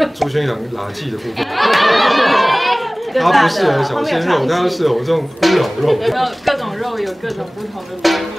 朱轩阳垃圾的部分，它不适合小鲜肉，它要适合我这种古老肉。然后各种肉有各种不同的风味。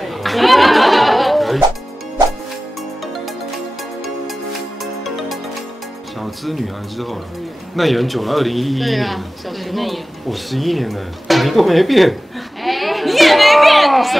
小资女孩之后了，那也很久了，二零一一年，小时那也我十一年了，你都没变。哎你也没变。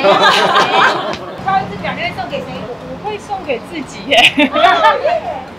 挑一只表妹送给谁？我我会送给自己耶。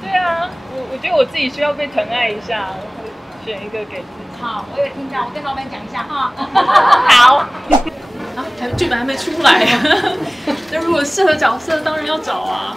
对啊，我我觉得我自己需要被疼爱一下，选一个给自己。好，我有听到，我跟老板讲一下哈。好，啊，还剧本还没出来。那如果适合角色，当然要找啊。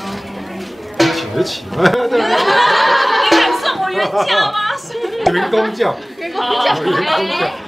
请得起吗？对你敢送我原价吗？员工价，员工匠，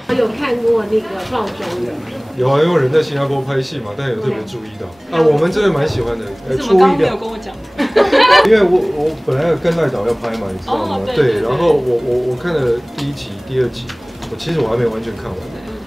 我有看过那个报中的，有啊，因为人在新加坡拍戏嘛，但有特别注意到。啊，我们真的蛮喜欢的，呃，么刚刚没有跟我讲？因为我我本来有跟赖导要拍嘛，你知道吗？哦？对对，对对然后我我我看了第一集、第二集，我其实我还没完全看完，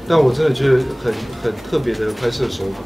但我真的觉得很很特别的拍摄手法，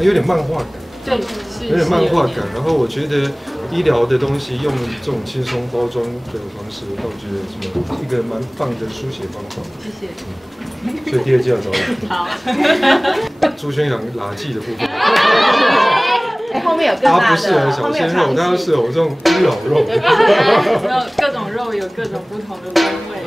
有点漫画感。对，是有点漫画感，然后我觉得医疗的东西用这种轻松包装的方式，那我觉得什么一个蛮棒的书写方法，谢谢。所以第二季要找我。好，朱轩阳垃圾的部分，哎，后面有更大的，它不适合小鲜肉，他要适合我这种古老肉。然后各种肉有各种不同的风味。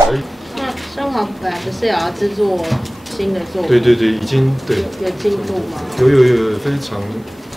哎那生华本来不是也要制作新的作品？对对对，已经对有进步吗？有有有有非常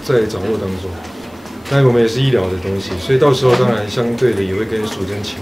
在掌握当中。但我们也是医疗的东西，所以到时候当然相对的也会跟淑珍请益，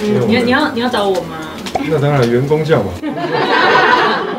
嗯你要你要你要找我吗？那当然员工价嘛，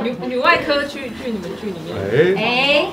女女外科去去你们剧里面，哎。哎，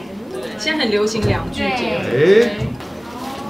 现在很流行两剧。结合。哎。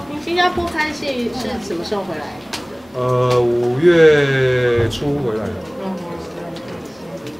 你新加坡拍戏是什么时候回来？呃，五月初回来的，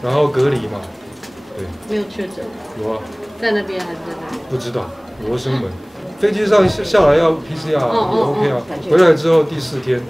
然后隔离嘛，对，没有确诊，有啊，在那边还是在那里？不知道罗生门，飞机上下下来要 PCR 哦哦 OK 啊哦，回来之后第四天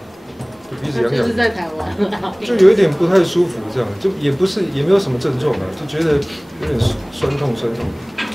就鼻子痒痒就是在，台湾。就有一点不太舒服，这样就也不是也没有什么症状啊，就觉得有点酸痛酸痛，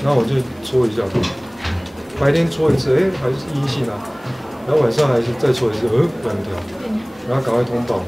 然后我就搓一下，白天搓一次，哎，还是阴性啊，然后晚上还是再搓一次，呃，两条，然后赶快通报，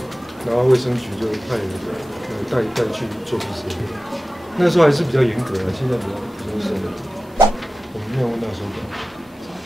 然后卫生局就派人呃带带去做 PCR。那时候还是比较严格的，现在比较比较松。我们没有问到手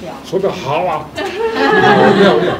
表，手表好啊，好漂亮。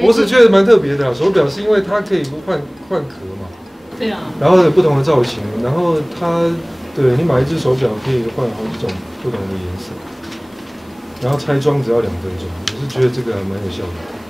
我是觉得蛮特别的啊，手表是因为它可以换换壳嘛，对啊，然后有不同的造型，然后它对你买一只手表可以换好几种不同的颜色，然后拆装只要两分钟，我是觉得这个还蛮有效的。